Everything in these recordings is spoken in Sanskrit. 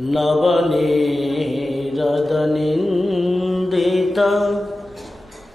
नवनीरदनिन्दित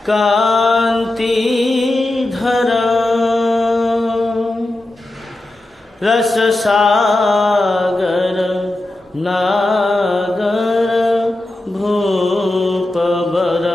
कान्तिधर। रससागर नागर भूपवर।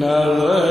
नवनीरद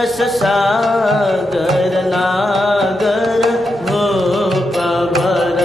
रससागर नागर भोपवर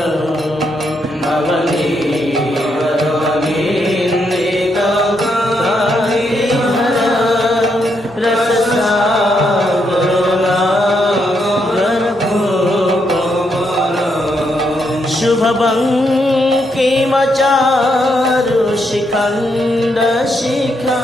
नवनीरदनिन्दितकान्तिधरं रससागर नागर भोपवर शुभबङ्किमचारु शिखण्ड शिखा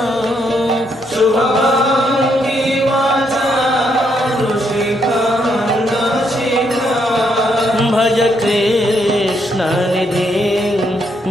कृष्णनिधि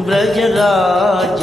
व्रजराज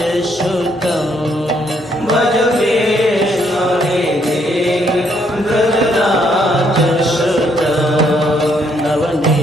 भज कृष्णनिधि व्रजराज नवनीरदनिन्दित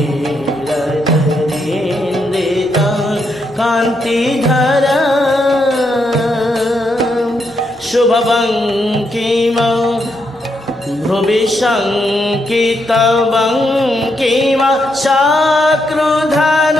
कान्तिधर। शुभवङ्किम भुवि शङ्कितवङ्किम शाक्रुधन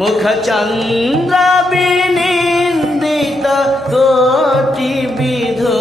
मुखचन्द्रविनिन्दित कोटिविधु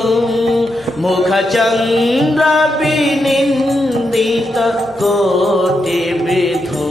मुखचन्द्रविनिन्दित कोटिविधु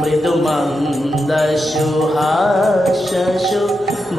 मृदुमन्दसुहाससु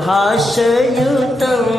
भाषयुतं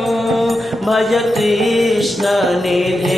भज कृष्णनिधे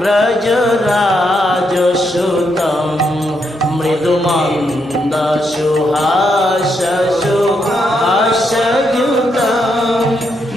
व्रजराजसुतं मृदुमन्दसुहाससु भाषयुतं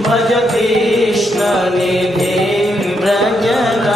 भज कृष्णनिधे व्रजराजसुतं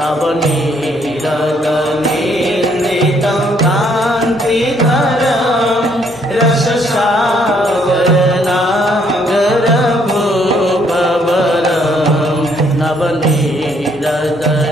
नवनीरदनिन्दितं नवनीरदनिन्दित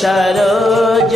सरोजदृशं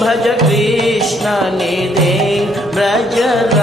भज कृष्णनिधे व्रजराजसुतं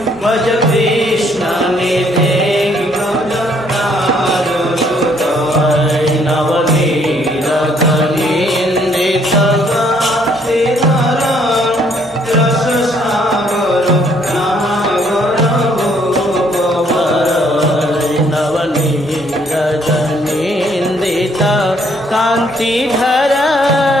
कान्तिधर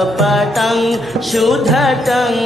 कटिवेष्टितपीतपटं सुधटं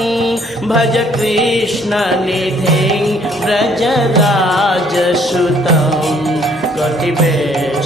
भज कृष्णनिधे व्रजराजसुतं कटिवेष्टितपीतपटं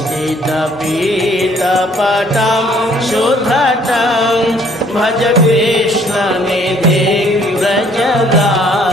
सुधटं भज कृष्णनिधे व्रजराजसुतं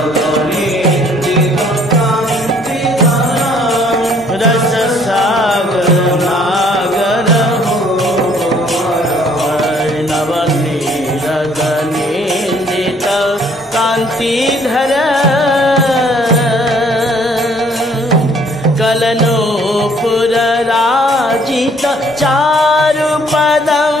चारुपदम्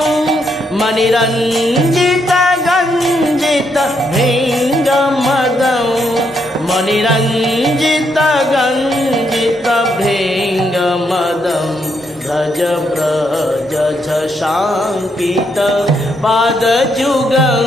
मणिरञ्जित गञ्जित भृङ्गमदं मणिरञ्जित गञ्जित भृङ्ग भज गज व्रज शाङ्कित पादुगं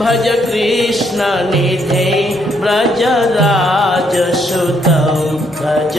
भज कृष्णनिधे व्रजराजश्रुतं गज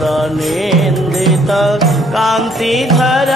नवनीरदनेन्दित कान्तिधर।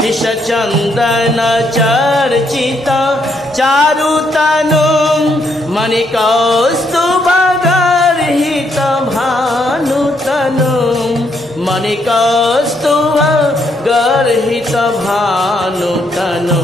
विषचन्दन चर्चित चारुतनु मणिकौस्तुभगर्हित भानुतनु मणिकौस्तुभ गर्हित भानुतनु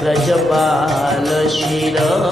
ब्रजपाल शिरोमणि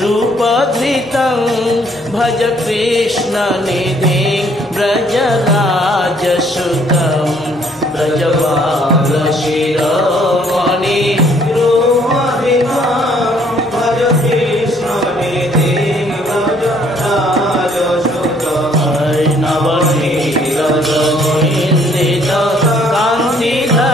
रूपधृतं। भज कृष्णनिधि ब्रजराजसुतं ब्रजपाल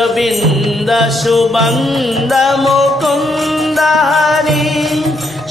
सुरबिन्द सुबन्द मुकुन्द हरि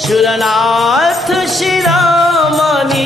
सुरनाथ शिरोमणि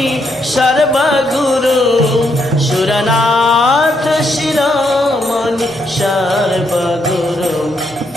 सर्वगुरु सुरनाथ शिरोमणि सर्वगुरु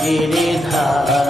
गिरिधारी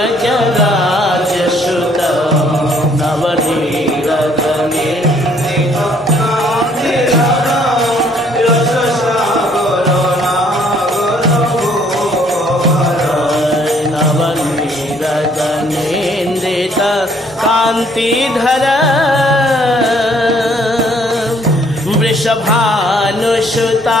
वृषभानुसुता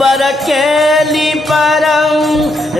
बरकेलि परं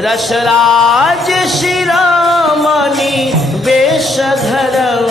रसराज शिरोमणि वेशधरं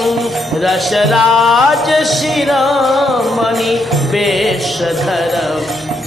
रसराज शिरोमणि वेशधरं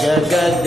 जगदीशरमेश्वर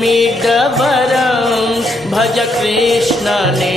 मिडबरं भज कृष्णनिधे